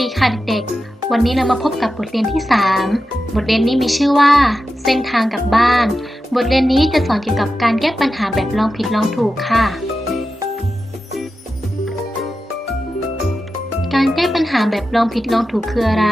ดีค่ะเด็กๆ วันนี้เรามาพบกับบทเรียนที่ 3 บทเรียนนี้มีชื่อว่า เส้นทางกลับบ้าน บทเรียนนี้จะสอนเกี่ยวกับการแก้ปัญหาแบบลองผิดลองถูกค่ะ การแก้ปัญหาแบบลองผิดลองถูกคืออะไร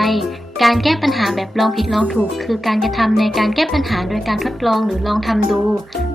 การแก้ปัญหาแบบลองผิดลองถูก คือการกระทำในการแก้ปัญหาโดยการทดลองหรือลองทำดู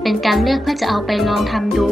เป็นการเลือกเพื่อจะเอาไปลองทำดู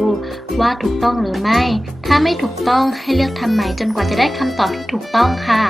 ว่าถูกต้องหรือไม่ ถ้าไม่ถูกต้องให้เลือกทำใหม่จนกว่าจะได้คำตอบที่ถูกต้องค่ะ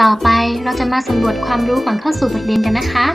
ต่อไปเราจะมาสำรวจความรู้ก่อนเข้าสู่บทเรียนกันนะคะ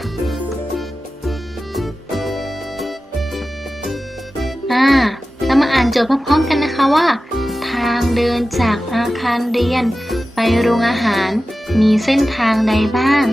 อ่าเรามาอ่านโจทย์พร้อมๆกันนะคะว่า ทางเดินจากอาคารเรียน ไปโรงอาหาร มีเส้นทางใดบ้าง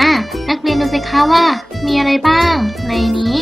อะนักเรียนดูสิคะว่ามีอะไรบ้างในนี้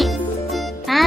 อ่า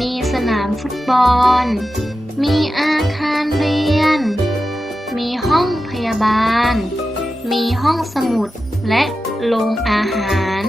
มีสนามฟุตบอล มีอาคารเรียน มีห้องพยาบาล มีห้องสมุดและโรงอาหาร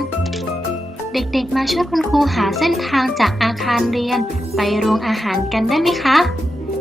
เด็กๆ มาช่วยคุณครูหาเส้นทางจากอาคารเรียนไปโรงอาหารกันได้ไหมคะ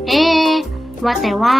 เอ ว่าแต่ว่า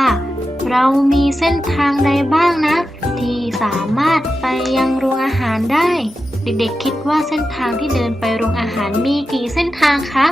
เรามีเส้นทางใดบ้างนะ ที่สามารถไปยังโรงอาหารได้ เด็กๆ คิดว่าเส้นทางที่เดินไปโรงอาหารมีกี่เส้นทางคะ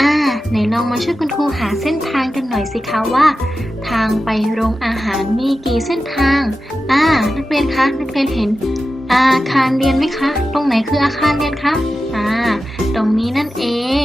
อ่า ไหนลองมาช่วยคุณครูหาเส้นทางกันหน่อยสิคะว่า ทางไปโรงอาหารมีกี่เส้นทาง อ่า นักเรียนคะ นักเรียนเห็น อาคารเรียนไหมคะ ตรงไหนคืออาคารเรียนคะ อ่า ตรงนี้นั่นเอง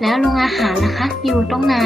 แล้วโรงอาหารนะคะ อยู่ตรงไหน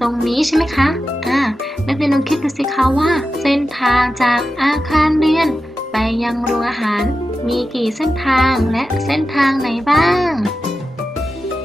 ตรงนี้ใช่ไหมคะ อ่า นักเรียนลองคิดดูสิคะว่า เส้นทางจากอาคารเรียนไปยังโรงอาหาร มีกี่เส้นทางและเส้นทางไหนบ้าง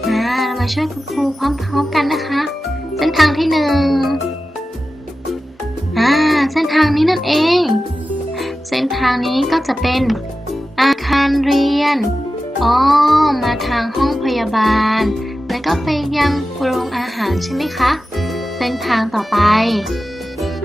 อ่าเรามาช่วยคุณครูพร้อมๆกันนะคะ เส้นทางที่หนึ่งอ่าเส้นทางนี้นั่นเอง เส้นทางนี้ก็จะเป็นอาคารเรียนอ๋อมาทางห้องพยาบาล แล้วก็ไปยังโรงอาหารใช่ไหมคะ เส้นทางต่อไป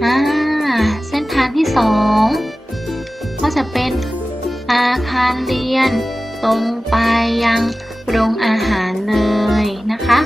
อ่าเส้นทางที่สองก็จะเป็น อาคารเรียน ตรงไปยังโรงอาหารเลยนะคะ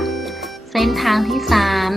เส้นทางที่สาม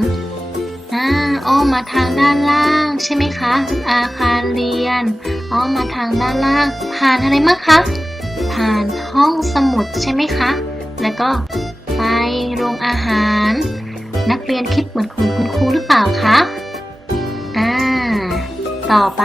อ่าอ้อมมาทางด้านล่างใช่ไหมคะ อาคารเรียน อ้อมมาทางด้านล่าง ผ่านอะไรมางคะ ผ่านห้องสมุดใช่ไหมคะ แล้วก็ไปโรงอาหาร นักเรียนคิดเหมือนคุณครูหรือเปล่าคะ อ่า ต่อไป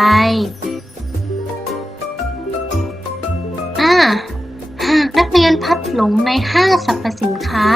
หากนักเรียนพัดหลงในห้างสรรพสินค้า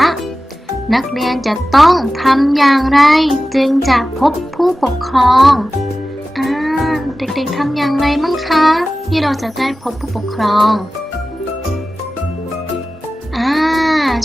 นักเรียนจะต้องทำอย่างไรจึงจะพบผู้ปกครองอ่าเด็กๆทำอย่างไรมั่งคะ ที่เราจะได้พบผู้ปกครองอ่า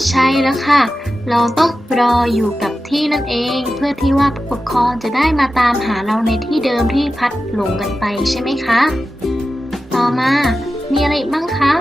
ใช่แล้วค่ะ เราต้องรออยู่กับที่นั่นเอง เพื่อที่ว่าผู้ปกครองจะได้มาตามหาเราในที่เดิมที่พัดหลงกันไปใช่ไหมคะ ต่อมา มีอะไรอีกบ้างคะ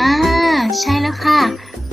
อ่า ใช่แล้วค่ะ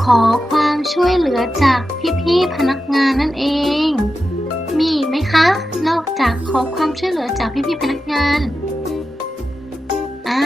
ขอความช่วยเหลือจากพี่ๆพนักงานนั่นเอง มีไหมคะ นอกจากขอความช่วยเหลือจากพี่ๆพนักงาน อ่า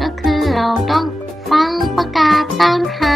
ก็คือเราต้องฟังประกาศตามหา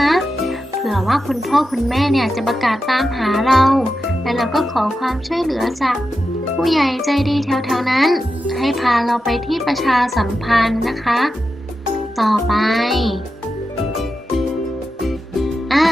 เผื่อว่าคุณพ่อคุณแม่เนี่ยจะประกาศตามหาเรา แล้วเราก็ขอความช่วยเหลือจากผู้ใหญ่ใจดีแถวๆนั้น ให้พาเราไปที่ประชาสัมพันธ์นะคะ ต่อไป อ่า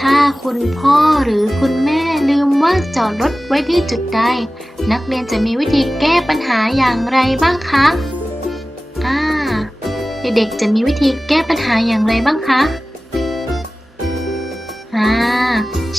ถ้าคุณพ่อหรือคุณแม่ลืมว่าจอดรถไว้ที่จุดใด นักเรียนจะมีวิธีแก้ปัญหาอย่างไรบ้างคะ อ่า เด็กๆจะมีวิธีแก้ปัญหาอย่างไรบ้างคะ อ่า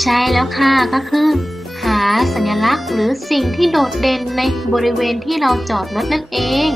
ใช่แล้วค่ะก็คือ หาสัญลักษณ์หรือสิ่งที่โดดเด่นในบริเวณที่เราจอดรถนั่นเอง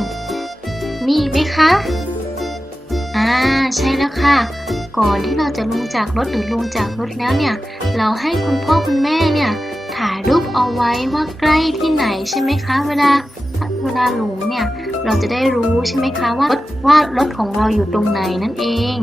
มีไหมคะ อ่า ใช่แล้วค่ะ ก่อนที่เราจะลงจากรถหรือลงจากรถแล้วเนี่ย เราให้คุณพ่อคุณแม่เนี่ย ถ่ายรูปเอาไว้ว่าใกล้ที่ไหนใช่ไหมคะ เวลาเวลาหลงเนี่ย เราจะได้รู้ใช่ไหมคะว่าว่ารถของเราอยู่ตรงไหนนั่นเอง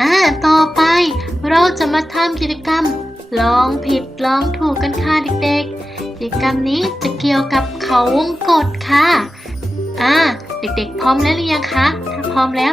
อ่า ต่อไปเราจะมาทำกิจกรรม ลองผิดลองถูกกันค่ะเด็กๆ กิจกรรมนี้จะเกี่ยวกับเขาวงกตค่ะ อ่า เด็กๆ พร้อมแล้วหรือยังคะ ถ้าพร้อมแล้ว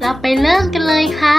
เราไปเริ่มกันเลยค่ะ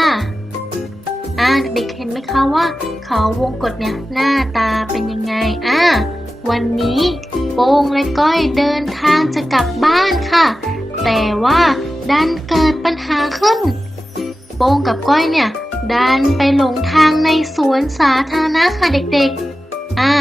อ่า เด็กๆ เห็นไหมคะว่าเขาวงกตเนี่ยหน้าตาเป็นยังไง อ่า วันนี้โป้งและก้อยเดินทางจะกลับบ้านค่ะ แต่ว่าดันเกิดปัญหาขึ้น โป้งกับก้อยเนี่ย ดันไปหลงทางในสวนสาธารณะค่ะเด็กๆ อ่า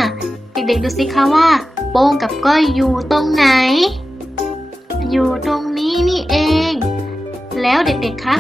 เด็กๆดูสิคะว่า โป้งกับก้อยอยู่ตรงไหน อยู่ตรงนี้นี่เอง แล้วเด็กๆ คะ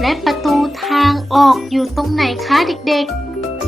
และประตูทางออกอยู่ตรงไหนคะเด็ก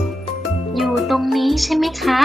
ๆ อยู่ตรงนี้ใช่ไหมคะ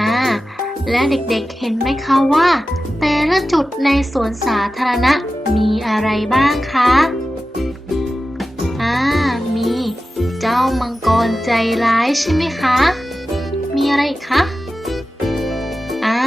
อ่า และเด็กๆ เห็นไหมคะว่า แต่ละจุดในสวนสาธารณะมีอะไรบ้างคะ จ้ามังกรใจร้ายใช่ไหมคะ มีอะไรอีกคะ อ่า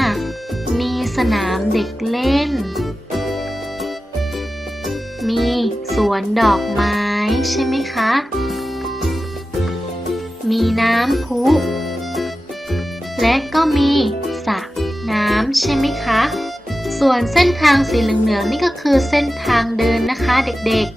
มีสนามเด็กเล่น มีสวนดอกไม้ใช่ไหมคะ มีน้ำพุ และก็มีสระน้ำใช่ไหมคะ ส่วนเส้นทางสีเหลืองๆนี่ก็คือเส้นทางเดินนะคะเด็ก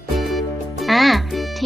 ๆ อ่า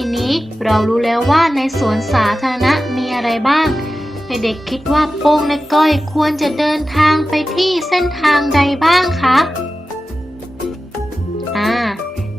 ทีนี้เรารู้แล้วว่าในสวนสาธารณะมีอะไรบ้าง เด็กๆคิดว่าโป้งและก้อยควรจะเดินทางไปที่เส้นทางใดบ้างคะอ่า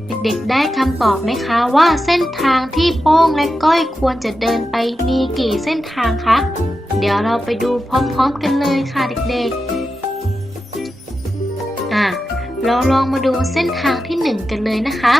เด็กๆได้คำตอบไหมคะว่าเส้นทางที่โป้งและก้อยควรจะเดินไปมีกี่เส้นทางคะ เดี๋ยวเราไปดูพร้อมๆกันเลยค่ะเด็กๆ อะเราลองมาดูเส้นทางที่หนึ่งกันเลยนะคะ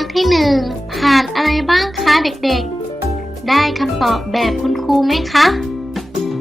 ทางที่หนึ่งผ่านอะไรบ้างคะเด็กๆ ได้คำตอบแบบคุณครูไหมคะ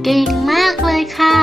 เก่งมากเลยค่ะ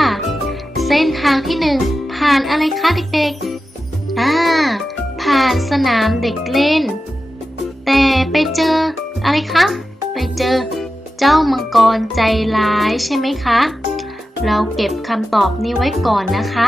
เส้นทางที่หนึ่งผ่านอะไรคะเด็กๆ อ่า ผ่านสนามเด็กเล่น แต่ไปเจออะไรคะ ไปเจอเจ้ามังกรใจร้ายใช่ไหมคะ เราเก็บคำตอบนี้ไว้ก่อนนะคะ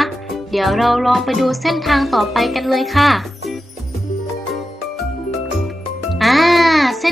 เดี๋ยวเราลองไปดูเส้นทางต่อไปกันเลยค่ะ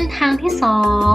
ส้นทางที่สอง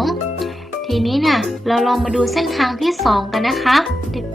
ทีนี้เนี่ยเราลองมาดูเส้นทางที่สองกันนะคะเด็ก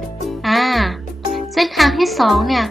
อ่าเส้นทางที่สองเนี่ย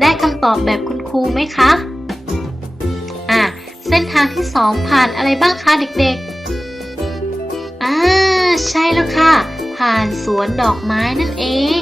ได้คำตอบแบบคุณครูไหมคะอ่าเส้นทางที่สองผ่านอะไรบ้างคะเด็กๆอ่าใช่แล้วค่ะ ผ่านสวนดอกไม้นั่นเอง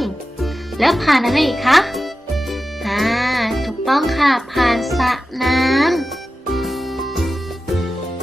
แล้วผ่านอะไรอีกคะอ่าถูกต้องค่ะผ่านสระน้ำ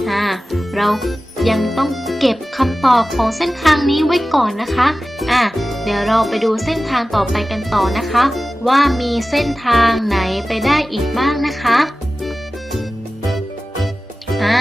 อ่าเรายังต้องเก็บคำตอบของเส้นทางนี้ไว้ก่อนนะคะอะเดี๋ยวเราไปดูเส้นทางต่อไปกันต่อนะคะ ว่ามีเส้นทางไหนไปได้อีกบ้างนะคะอ่า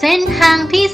เส้นทางที่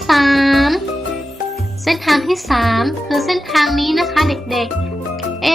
3 เส้นทางที่ 3 คือเส้นทางนี้นะคะเด็กๆ เอ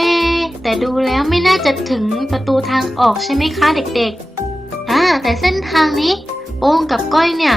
แต่ดูแล้วไม่น่าจะถึงประตูทางออกใช่ไหมคะเด็กๆอ่าแต่เส้นทางนี้ โป้งกับก้อยเนี่ย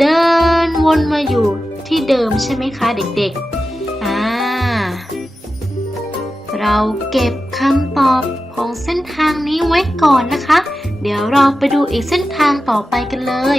เดินวนมาอยู่ที่เดิมใช่ไหมคะเด็กๆ อ่า เราเก็บคำตอบของเส้นทางนี้ไว้ก่อนนะคะ เดี๋ยวเราไปดูอีกเส้นทางต่อไปกันเลย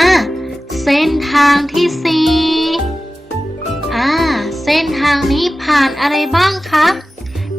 อะเส้นทางที่สี่อ่า เส้นทางนี้ผ่านอะไรบ้างคะ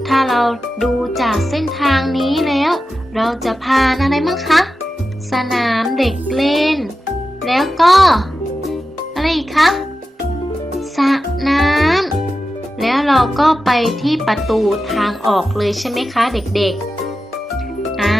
ถ้าเราดูจากเส้นทางนี้แล้ว เราจะผ่านอะไรบ้างคะ สนามเด็กเล่น แล้วก็ อะไรอีกคะสระน้ำแล้วเราก็ไปที่ประตูทางออกเลยใช่ไหมคะเด็กๆ อ่า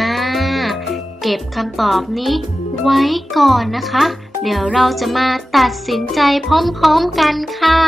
เก็บคำตอบนี้ไว้ก่อนนะคะ เดี๋ยวเราจะมาตัดสินใจพร้อมๆกันค่ะ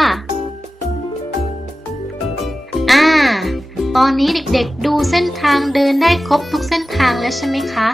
อ่า ตอนนี้เด็กๆดูเส้นทางเดินได้ครบทุกเส้นทางแล้วใช่ไหมคะ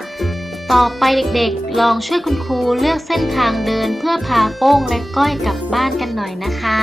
ต่อไปเด็กๆ ลองช่วยคุณครูเลือกเส้นทางเดินเพื่อพาโป้งและก้อยกลับบ้านกันหน่อยนะคะ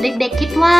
เด็กๆคิดว่า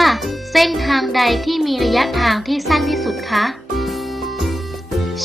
เส้นทางใดที่มีระยะทางที่สั้นที่สุดคะ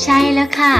ใช่แล้วค่ะ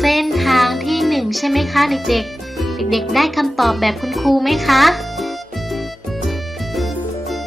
เส้นทางที่หนึ่งใช่ไหมคะ เด็กๆ เด็กๆ ได้คำตอบแบบคุณครูไหมคะ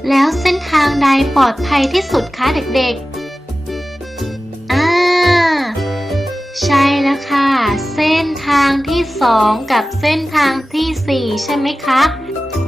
แล้วเส้นทางใดปลอดภัยที่สุดคะเด็กๆ อ่า ใช่แล้วค่ะ เส้นทางที่สองกับเส้นทางที่สี่ใช่ไหมคะ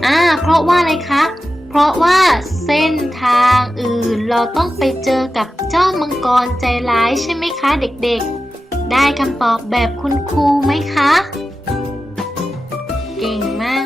อ่า เพราะว่าอะไรคะ เพราะว่าเส้นทางอื่นเราต้องไปเจอกับเจ้ามังกรใจร้ายใช่ไหมคะเด็กๆ ได้คำตอบแบบคุณครูไหมคะ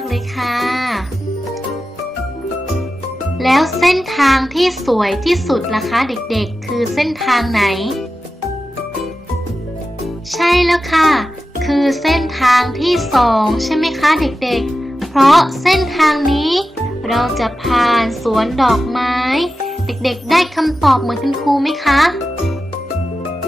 เลยค่ะ แล้วเส้นทางที่สวยที่สุดล่ะคะเด็กๆ คือเส้นทางไหน ใช่แล้วค่ะ คือเส้นทางที่สองใช่ไหมคะเด็กๆ เพราะเส้นทางนี้ เราจะผ่านสวนดอกไม้ เด็กๆ ได้คำตอบเหมือนคุณครูไหมคะ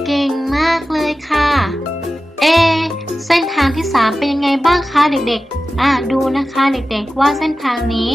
เก่งมากเลยค่ะ เอ เส้นทางที่3เป็นยังไงบ้างคะเด็กๆ อะดูนะคะเด็กๆว่าเส้นทางนี้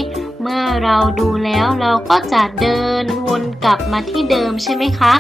เมื่อเราดูแล้วเราก็จะเดินวนกลับมาที่เดิมใช่ไหมคะ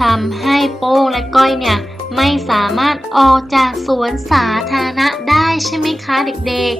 ทำให้โป้งและก้อยเนี่ยไม่สามารถออกจากสวนสาธารณะได้ใช่ไหมคะเด็ก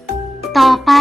ๆ ต่อไป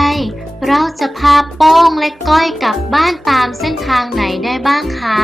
เราจะพาโป้งและก้อยกลับบ้านตามเส้นทางไหนได้บ้างคะ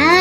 อ่า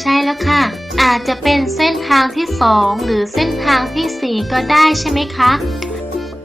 ใช่แล้วค่ะ อาจจะเป็นเส้นทางที่ 2 หรือเส้นทางทีสี่4 ก็ได้ใช่ไหมคะ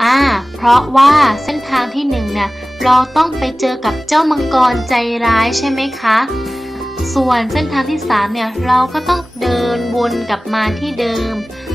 อ่า เพราะว่าเส้นทางที่1เนี่ยเราต้องไปเจอกับเจ้ามังกรใจร้ายใช่ไหมคะ ส่วนเส้นทางที่3เนี่ยเราก็ต้องเดินวนกลับมาที่เดิม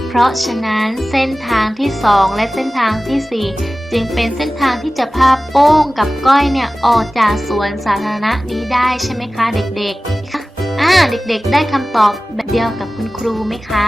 เพราะฉะนั้นเส้นทางที่ 2 และเส้นทางทีสี่4 จึงเป็นเส้นทางที่จะพาโป้งกับก้อยเนี่ยออกจากสวนสาธารณะนี้ได้ใช่ไหมคะ เด็กๆ ค่ะอ่าเด็กๆ ได้คำตอบแบบเดียวกับคุณครูไหมคะ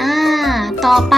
อ่า ต่อไป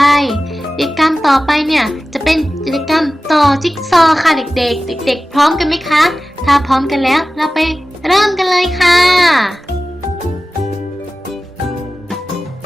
กิจกรรมต่อไปเนี่ยจะเป็นกิจกรรมต่อจิ๊กซอค่ะเด็กๆ เด็ก ๆ พร้อมกันไหมคะ ถ้าพร้อมกันแล้วเราไปเริ่มกันเลยค่ะ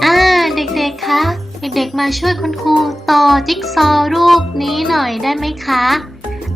อ่าเด็กๆคะเด็กๆมาช่วยคุณครูต่อจิ๊กซอรูปนี้หน่อยได้ไหมคะ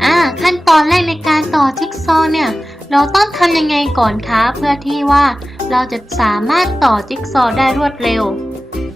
อ่าขั้นตอนแรกในการต่อจิ๊กซอเนี่ยเราต้องทำยังไงก่อนคะเพื่อที่ว่าเราจะสามารถต่อจิ๊กซอได้รวดเร็ว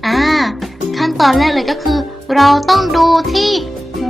อ่า ขั้นตอนแรกเลยก็คือ เราต้องดูที่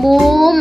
มุม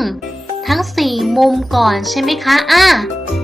ทั้ง 4 มุมก่อนใช่ไหมคะอ่า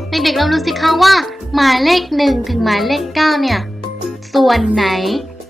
เด็กๆเราดูสิคะว่า หมายเลข 1 ถึงหมายเลข 9 เนี่ย ส่วนไหน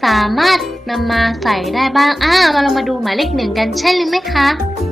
สามารถนำมาใส่ได้บ้างอ่ามาเรามาดูหมายเลขหนึ่งกันใช่หรือไม่คะ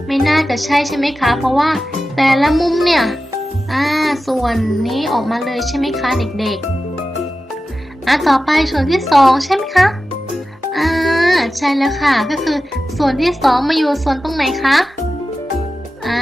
ไม่น่าจะใช่ใช่ไหมคะ เพราะว่าแต่ละมุมเนี่ยอ่าส่วนนี้ออกมาเลยใช่ไหมคะเด็กๆอะต่อไปส่วนที่สองใช่ไหมคะ ใช่แล้วค่ะ ก็คือส่วนที่สองมาอยู่ส่วนตรงไหนคะอ่า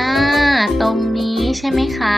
ตรงนี้ใช่ไหมคะ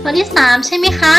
ส่วนที่สามใช่ไหมคะ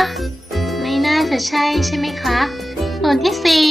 ไม่น่าจะใช่ใช่ไหมคะ ส่วนที่สี่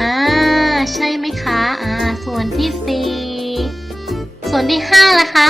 อ่าใช่ไหมคะอ่าส่วนที่สี่ส่วนที่ห้าล่ะคะ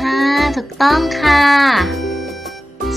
ห้าถูกต้องค่ะ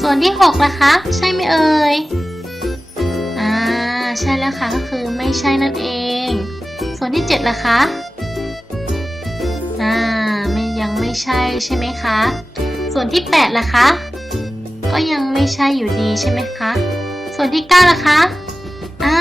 ส่วนที่หกล่ะคะ ใช่ไหมเอ่ยอ่าใช่แล้วค่ะก็คือไม่ใช่นั่นเอง ส่วนที่เจ็ดล่ะคะอ่าไม่ยังไม่ใช่ใช่ไหมคะ ส่วนที่แปดล่ะคะ ก็ยังไม่ใช่อยู่ดีใช่ไหมคะ ส่วนที่เก้าล่ะคะอ่า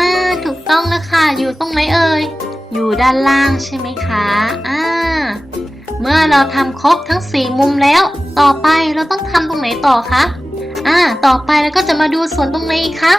ถูกต้องแล้วค่ะ อยู่ตรงไหนเอ่ย อยู่ด้านล่างใช่ไหมคะอ่าเมื่อเราทำครบทั้ง 4 มุมแล้ว ต่อไปเราต้องทำตรงไหนต่อคะอ่าต่อไปเราก็จะมาดูส่วนตรงไหนอีกคะ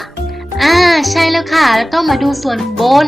อ่าใช่แล้วค่ะ แล้วก็มาดูส่วนบน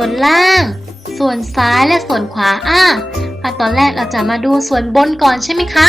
ส่วนล่าง ส่วนซ้ายและส่วนขวาอ่าตอนแรกเราจะมาดูส่วนบนก่อนใช่ไหมคะ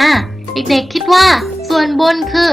อ่าเด็กๆคิดว่าส่วนบนคือ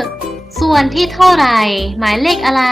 ส่วนที่เท่าไหร่ หมายเลขอะไร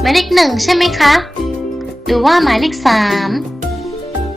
หมายเลขหนึ่งใช่ไหมคะ หรือว่าหมายเลขสาม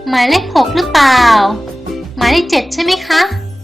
หมายเลขหกหรือเปล่า หมายเลขเจ็ดใช่ไหมคะ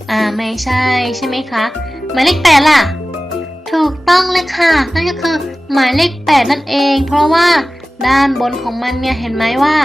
อ่าไม่ใช่ใช่ไหมคะหมายเลขแปดล่ะ ถูกต้องเลยค่ะ นั่นก็คือหมายเลขแปดนั่นเอง เพราะว่า ด้านบนของมันเนี่ยเห็นไหมว่า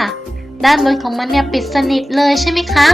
ด้านบนของมันเนี่ยปิดสนิทเลยใช่ไหมคะ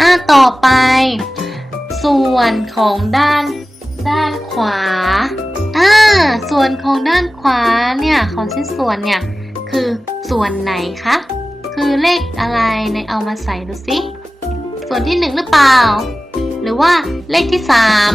อ่าต่อไป ส่วนของด้านด้านขวาอ่าส่วนของด้านขวาเนี่ยของชิ้นส่วนเนี่ยคือส่วนไหนคะคือเลขอะไรในเอามาใส่ดูสิส่วนที่หนึ่งหรือเปล่า หรือว่าเลขที่สาม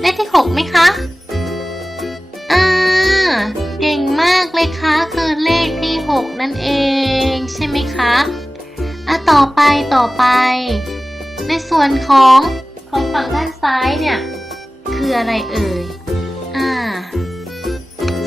เลขที่หกไหมคะอ่า เก่งมากเลยคะคือเลขที่หกนั่นเองใช่ไหมคะอะต่อไปต่อไป ในส่วนของของฝั่งด้านซ้ายเนี่ย คืออะไรเอ่ยอ่า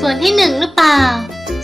ส่วนที่หนึ่งหรือเปล่า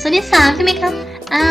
ส่วนที่สามใช่ไหมคะอ่า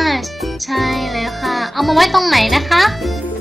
ใช่แล้วค่ะ เอามาไว้ตรงไหนนะคะ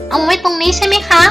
เอามาไว้ตรงนี้ใช่ไหมคะ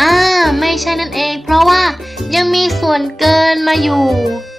อ่าไม่ใช่นั่นเอง เพราะว่ายังมีส่วนเกินมาอยู่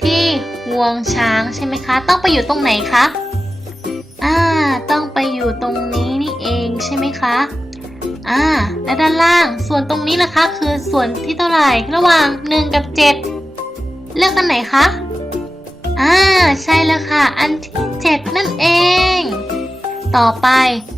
ที่ งวงช้างใช่ไหมคะ ต้องไปอยู่ตรงไหนคะ อ่า ต้องไปอยู่ตรงนี้นี่เองใช่ไหมคะ อ่า และด้านล่าง ส่วนตรงนี้ล่ะคะ คือส่วนที่เท่าไหร่ระหว่าง 1 กับ 7 เลือกอันไหนคะ อ่า ใช่แล้วค่ะ อันที่ 7 นั่นเอง ต่อไป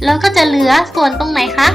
เราก็จะเหลือส่วนตรงไหนคะ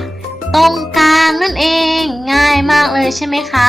ตรงกลางนั่นเอง ง่ายมากเลยใช่ไหมคะ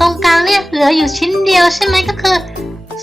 ตรงกลางเนี่ยเหลืออยู่ชิ้นเดียวใช่ไหมก็คือ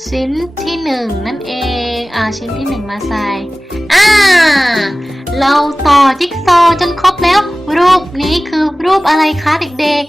ชิ้นที่หนึ่งนั่นเองอ่าชิ้นที่หนึ่งมาใส่อ่าเราต่อจิ๊กซอว์จนครบแล้ว รูปนี้คือรูปอะไรคะเด็ก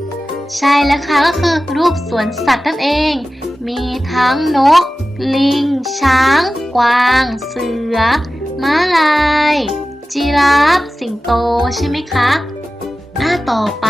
ๆ ใช่แล้วค่ะก็คือรูปสวนสัตว์นั่นเอง มีทั้งนก ลิง ช้าง กวาง เสือม้าลายจีราฟ สิงโตใช่ไหมคะ อ่าต่อไป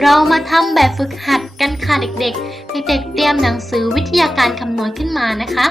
เรามาทำแบบฝึกหัดกันค่ะเด็กๆ เด็กๆ เตรียมหนังสือวิทยาการคำนวณขึ้นมานะคะ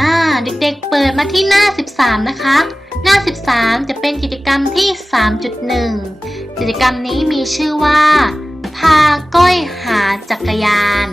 อ่าเด็กๆ เปิดมาที่หน้า 13 นะคะ หน้า 13 จะเป็นกิจกรรมที่ 3.1 กิจกรรมนี้มีชื่อว่า พาก้อยหาจักรยาน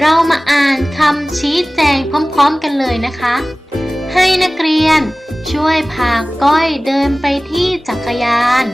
เรามาอ่านคำชี้แจงพร้อม ๆ กันเลยนะคะ ให้นักเรียน ช่วยพาก้อยเดินไปที่จักรยาน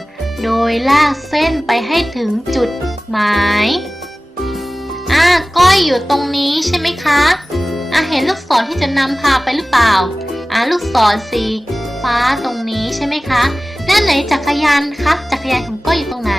โดยลากเส้นไปให้ถึงจุดหมายอ่าก้อยอยู่ตรงนี้ใช่ไหมคะอ่าเห็นลูกศรที่จะนำพาไปหรือเปล่าอ่าลูกศรสีฟ้าตรงนี้ใช่ไหมคะด้านไหนจักรยานคะจักรยานของก้อยอยู่ตรงไหน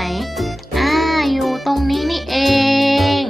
อ่าอยู่ตรงนี้นี่เอง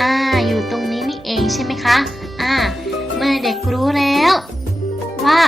อ่าอยู่ตรงนี้นี่เองใช่ไหมคะ ด็กรู้แล้ว ว่า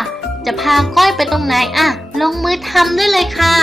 จะพาก้อยไปตรงไหนอะ ลงมือทำด้วยเลยค่ะ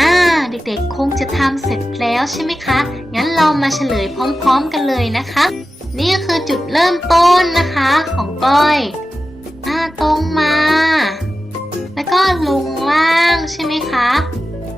อ่าเด็กๆ คงจะทำเสร็จแล้วใช่ไหมคะ งั้นเรามาเฉลยพร้อมๆกันเลยนะคะ นี่คือจุดเริ่มต้นนะคะของก้อยอ่าตรงมา แล้วก็ลงล่างใช่ไหมคะ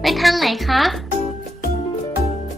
ไปทางไหนคะ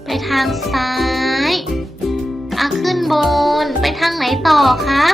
ไปทางซ้ายอะขึ้นบน ไปทางไหนต่อคะ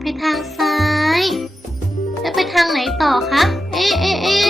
ไปทางซ้าย แล้วไปทางไหนต่อคะ เอ๊ะเอ๊ะเอ๊ะ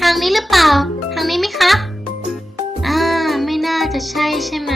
ทางนี้หรือเปล่า ทางนี้ไหมคะอ่าไม่น่าจะใช่ใช่ไหม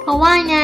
เพราะว่าไง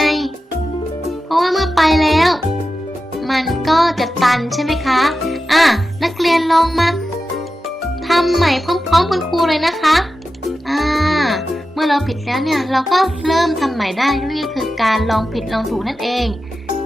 เพราะว่าเมื่อไปแล้ว มันก็จะตันใช่ไหมคะ อะนักเรียนลองมาทำใหม่พร้อมๆคุณครูเลยนะคะ อ่า มื่อเราผิดแล้วเนี่ยเราก็เริ่มทำใหม่ได้นี่คือการลองผิดลองถูกนั่นเอง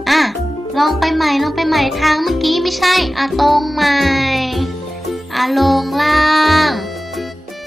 อะลองไปใหม่ลองไปใหม่ทางเมื่อกี้ไม่ใช่อะตรงใหม่อะลงล่าง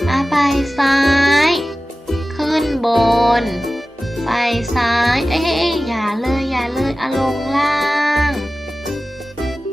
อะไปซ้าย ขึ้นบน ไปซ้ายเอ้ยเอ้ยเอ้ยอย่าเลยอย่าเลยอะลงล่าง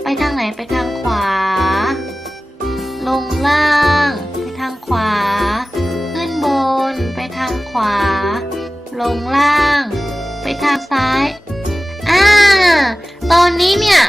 ไปทางไหนไปทางขวา ลงล่าง ไปทางขวา วา ลงล่าง ไปทางซ้าย อ่า ตอนนี้เนี่ย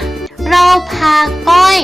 เราพาก้อย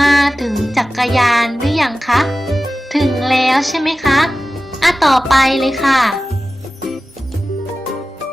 มาถึงจักรยานหรือยังคะ ถึงแล้วใช่ไหมคะ อะต่อไปเลยค่ะ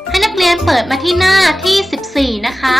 ให้นักเรียนเปิดมาที่หน้าที่ 14 นะคะ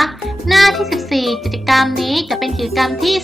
หน้าที่ 14 กิจกรรมนี้จะเป็นกิจกรรมที่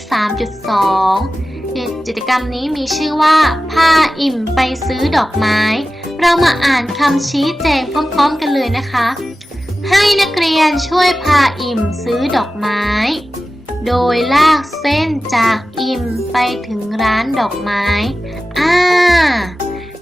3.2กิจกรรมนี้มีชื่อว่าพาอิ่มไปซื้อดอกไม้ เรามาอ่านคำชี้แจงพร้อมๆกันเลยนะคะ ให้นักเรียนช่วยพาอิ่มซื้อดอกไม้ โดยลากเส้นจากอิ่มไปถึงร้านดอกไม้ อ่า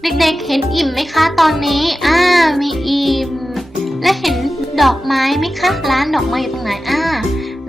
เด็กๆเห็นอิ่มไหมคะตอนนี้ อ่า มีอิ่ม และเห็นดอกไม้ไหมคะ ร้านดอกไม้อยู่ตรงไหน อ่า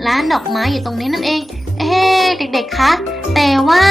ร้านดอกไม้อยู่ตรงนี้นั่นเอง เอ๊เด็กๆคะ แต่ว่า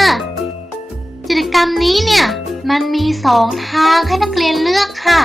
กิจกรรมนี้เนี่ย มันมีสองทางให้นักเรียนเลือกค่ะ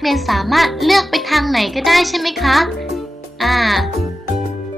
เรียนสามารถเลือกไปทางไหนก็ได้ใช่ไหมคะ อ่า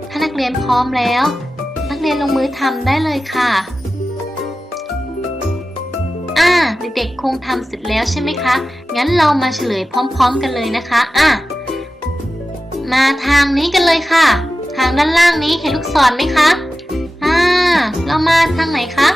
ถ้านักเรียนพร้อมแล้ว นักเรียนลงมือทำได้เลยค่ะ อ่า เด็กๆคงทำเสร็จแล้วใช่ไหมคะ งั้นเรามาเฉลยพร้อม ๆ กันเลยนะคะ อะมาทางนี้กันเลยค่ะ ทางด้านล่างนี้เห็นลูกศรไหมคะ อ่า เรามาทางไหนคะ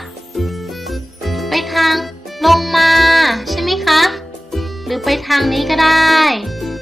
รือไปทางนี้ก็ได้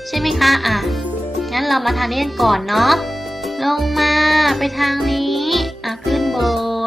ใช่ไหมคะอะงั้นเรามาทางนี้กันก่อนเนาะลงมาไปทางนี้อะขึ้นบน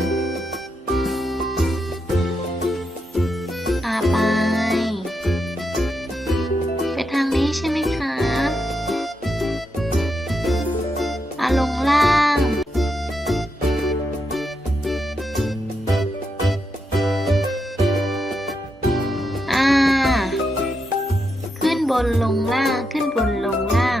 นลงล่างขึ้นบนลงล่าง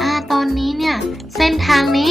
อ่าตอนนี้เนี่ย เส้นทางนี้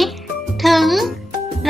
ถึง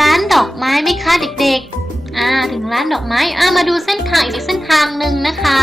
ร้านดอกไม้ไหมคะเด็กๆ อ่าถึงร้านดอกไม้ อ่ามาดูเส้นทางอีกเส้นทางหนึ่งนะคะ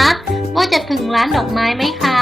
ว่าจะถึงร้านดอกไม้ไหมคะ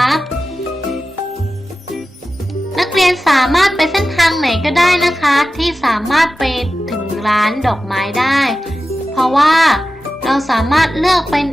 นักเรียนสามารถไปเส้นทางไหนก็ได้นะคะ ที่สามารถไปถึงร้านดอกไม้ได้ เพราะว่าเราสามารถเลือกเป็น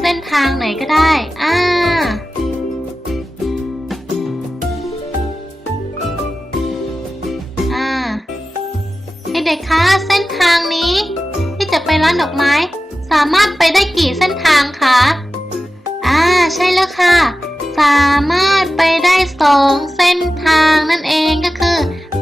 เส้นทางไหนก็ได้ อ่า ด็กๆ คะ เส้นทางนี้ ที่จะไปร้านดอกไม้ สามารถไปได้กี่เส้นทางคะ อ่า ใช่แล้วค่ะ สามารถไปได้สองเส้นทางนั่นเองก็คือ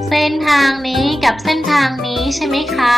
เส้นทางนี้กับเส้นทางนี้ใช่ไหมคะ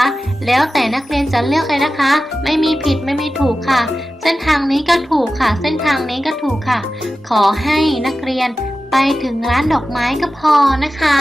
แล้วแต่นักเรียนจะเลือกเลยนะคะ ไม่มีผิดไม่มีถูกค่ะ เส้นทางนี้ก็ถูกค่ะ เส้นทางนี้ก็ถูกค่ะ ขอให้นักเรียนไปถึงร้านดอกไม้ก็พอนะคะ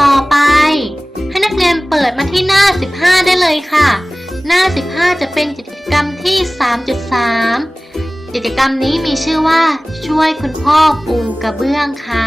ต่อไป ให้นักเรียนเปิดมาที่หน้า 15 ได้เลยค่ะ หน้า 15 จะเป็นกิจกรรมที่ 3.3 กิจกรรมนี้มีชื่อว่า ช่วยคุณพ่อปูกระเบื้องค่ะ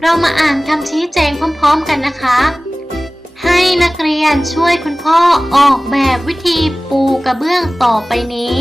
เรามาอ่านคำชี้แจงพร้อม ๆ กันนะคะ ให้นักเรียนช่วยคุณพ่อออกแบบวิธีปูกระเบื้องต่อไปนี้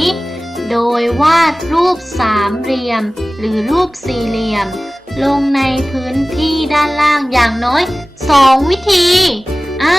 โดยวาดรูปสามเหลี่ยม หรือรูปสี่เหลี่ยม ลงในพื้นที่ด้านล่างอย่างน้อย 2 วิธีอ่า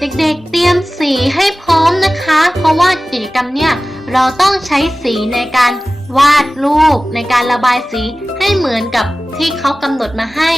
เด็กๆเตรียมสีให้พร้อมนะคะ เพราะว่ากิจกรรมเนี่ยเราต้องใช้สีในการวาดรูปในการระบายสีให้เหมือนกับที่เขากำหนดมาให้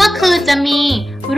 ก็คือจะมี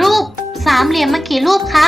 รูปสามเหลี่ยมมากี่รูปคะ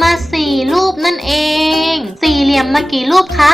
มาสี่รูปนั่นเอง สี่เหลี่ยมมากี่รูปคะ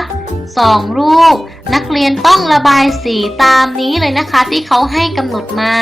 สองรูป นักเรียนต้องระบายสีตามนี้เลยนะคะ ที่เขาให้กำหนดมา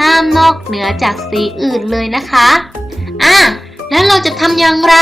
ห้ามนอกเหนือจากสีอื่นเลยนะคะอะแล้วเราจะทำอย่างไร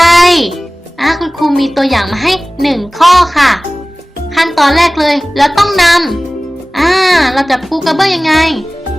อะคุณครูมีตัวอย่างมาให้หนึ่งข้อค่ะ ขั้นตอนแรกเลยเราต้องนำอ่าเราจะปูกระเบื้องยังไง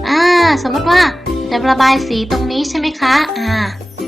อ่าสมมติว่าจะระบายสีตรงนี้ใช่ไหมคะอ่า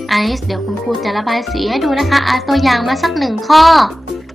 ไอซ์เดี๋ยวคุณครูจะระบายสีให้ดูนะคะอ่าตัวอย่างมาสักหนึ่งข้อ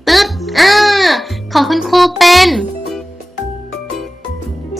ตึ๊ดอ่าของคุณครูเป็น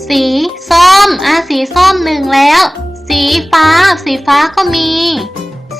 สีส้มอ่าสีส้มหนึ่งแล้ว สีฟ้า สีฟ้าก็มี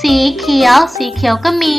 สีเขียว สีเขียวก็มี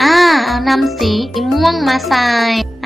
อ่าเอานำสีม่วงมาใส่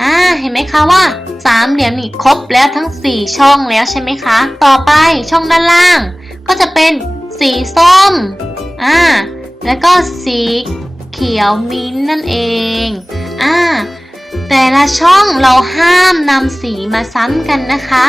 อ่าเห็นไหมคะว่าสามเหลี่ยมนี่ครบแล้วทั้ง4ช่องแล้วใช่ไหมคะ ต่อไปช่องด้านล่าง ก็จะเป็นสีส้ม อ่าแล้วก็สีเขียวมิ้นท์นั่นเองอ่าแต่ละช่องเราห้ามนำสีมาซ้ำกันนะคะ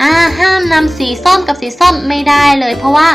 อ่าห้ามนำสีส้มกับสีส้มไม่ได้เลย เพราะว่า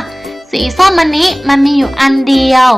สีส้มมันนี้มันมีอยู่อันเดียว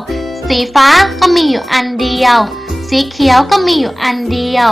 สีฟ้าก็มีอยู่อันเดียว สีเขียวก็มีอยู่อันเดียว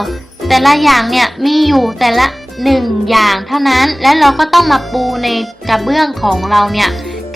แต่ละอย่างเนี่ยมีอยู่แต่ละหนึ่งอย่างเท่านั้นและเราก็ต้องมาปูในกระเบื้องของเราเนี่ย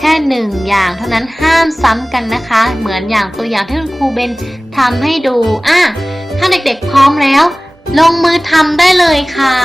ค่หนึ่งอย่างเท่านั้นห้ามซ้ำกันนะคะ เหมือนอย่างตัวอย่างที่คุณครูเบนทำให้ดูอะถ้าเด็กๆพร้อมแล้ว ลงมือทำได้เลยค่ะ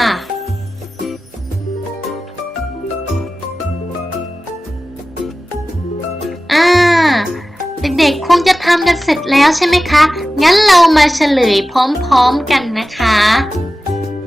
อ่าเด็กๆคงจะทำกันเสร็จแล้วใช่ไหมคะ งั้นเรามาเฉลยพร้อมๆกันนะคะ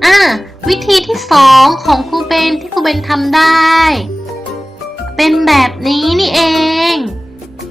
อ่าวิธีที่สองของครูเบนที่ครูเบนทำได้ เป็นแบบนี้นี่เอง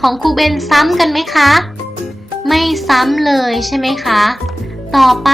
ของครูเบนซ้ำกันไหมคะ ไม่ซ้ำเลยใช่ไหมคะ ต่อไป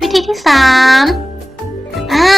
วิธีที่สามอ่า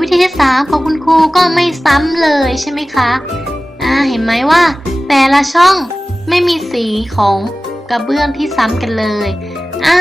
วิธีที่สามของคุณครูก็ไม่ซ้ำเลยใช่ไหมคะอ่าเห็นไหมว่า แต่ละช่องไม่มีสีของกระเบื้องที่ซ้ำกันเลยอ่า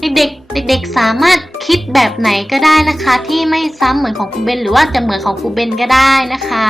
เด็กๆเด็กๆสามารถคิดแบบไหนก็ได้นะคะ ที่ไม่ซ้ำเหมือนของครูเบนหรือว่าจะเหมือนของครูเบนก็ได้นะคะ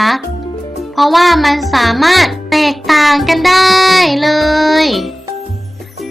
เพราะว่ามันสามารถแตกต่างกันได้เลย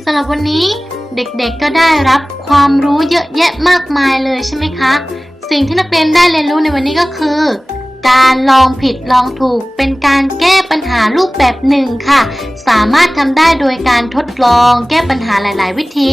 สำหรับวันนี้เด็กๆก็ได้รับความรู้เยอะแยะมากมายเลยใช่ไหมคะ สิ่งที่นักเรียนได้เรียนรู้ในวันนี้ก็คือ การลองผิดลองถูกเป็นการแก้ปัญหารูปแบบหนึ่งค่ะ สามารถทำได้โดยการทดลองแก้ปัญหาหลาย ๆ วิธี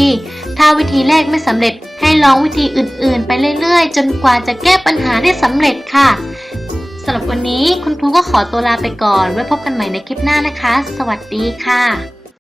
ถ้าวิธีแรกไม่สำเร็จให้ลองวิธีอื่น ๆ ไปเรื่อย ๆ จนกว่าจะแก้ปัญหาได้สำเร็จค่ะ สำหรับวันนี้คุณครูก็ขอตัวลาไปก่อน ไว้พบกันใหม่ในคลิปหน้านะคะ สวัสดีค่ะ